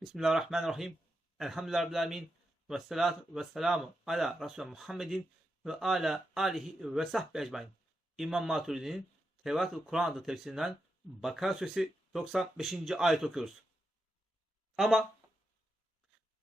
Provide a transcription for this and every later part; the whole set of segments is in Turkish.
Bismillahirrahmanirrahim. Elhamdülillahi Rabbil. Ve salatu ve selamu ala Resulü Muhammedin ve ala alihi ve sahbihi ecmain. İmam Maturidi'nin Tevatül Kur'an adlı tefsirinden Bakara Suresi 95. ayet okuyoruz. Ama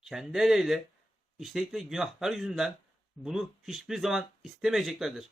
kendi elleriyle işledikleri günahlar yüzünden bunu hiçbir zaman istemeyeceklerdir.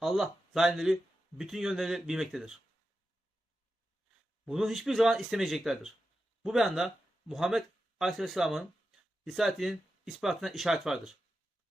Allah zalimleri bütün yönleri bilmektedir. Bunu hiçbir zaman istemeyeceklerdir. Bu beyanda Muhammed Aleyhisselam'ın risaletinin ispatına işaret vardır.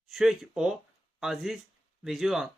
Şöyle ki o aziz ve olan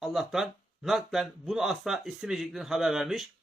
Allah'tan naklen bunu asla istemeyeceklerini haber vermiş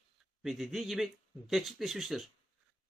ve dediği gibi gerçekleşmiştir.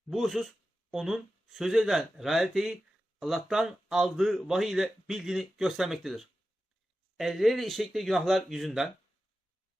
Bu husus onun söz edilen realiteyi Allah'tan aldığı vahiy ile bildiğini göstermektedir. Elleriyle işledikleri günahlar yüzünden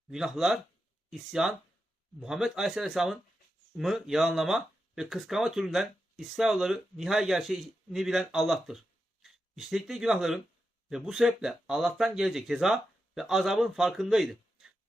günahlar, isyan, Muhammed Aleyhisselam'ın mı yalanlama ve kıskanma türünden İsrailoğulları nihai gerçeğini bilen Allah'tır. İşledikleri günahların ve bu sebeple Allah'tan gelecek ceza ve azabın farkındaydı.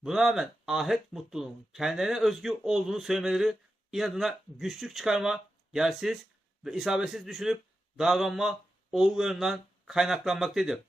Buna rağmen ahiret mutluluğunun kendilerine özgü olduğunu söylemeleri inadına güçlük çıkarma, yersiz ve isabetsiz düşünüp davranma olgularından kaynaklanmaktadır.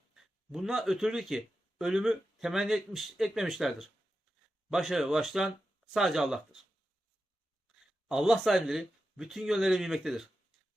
Bundan ötürü ki ölümü temenni etmiş, etmemişlerdir. Başarı ulaştıran sadece Allah'tır. Allah zalimleri bütün yönleri bilmektedir.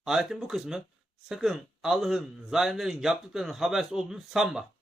Ayetin bu kısmı sakın Allah'ın zalimlerin yaptıklarının habersiz olduğunu sanma.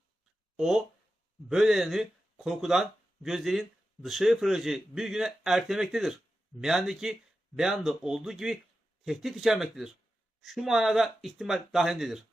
O böylelerini korkudan gözlerin dışarı fırlayacağı bir güne ertelemektedir. Meandaki beyanda olduğu gibi tehdit içermektedir. Şu manada ihtimal dahilindedir.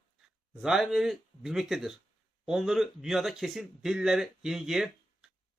Zalimleri bilmektedir. Onları dünyada kesin delillere, yenilgiye,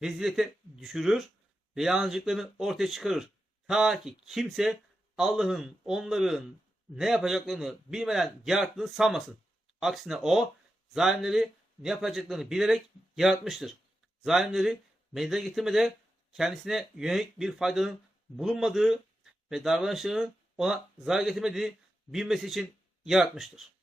rezilete düşürür ve yalancılıklarını ortaya çıkarır. Ta ki kimse Allah'ın onların ne yapacaklarını bilmeden yarattığını sanmasın. Aksine o zalimleri ne yapacaklarını bilerek yaratmıştır. Zalimleri meydana getirmede kendisine yönelik bir faydanın bulunmadığı ve davranışlarının ona zarar getirmediğini bilmesi için yaratmıştır.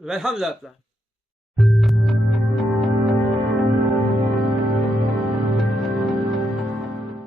Velhamdülillah.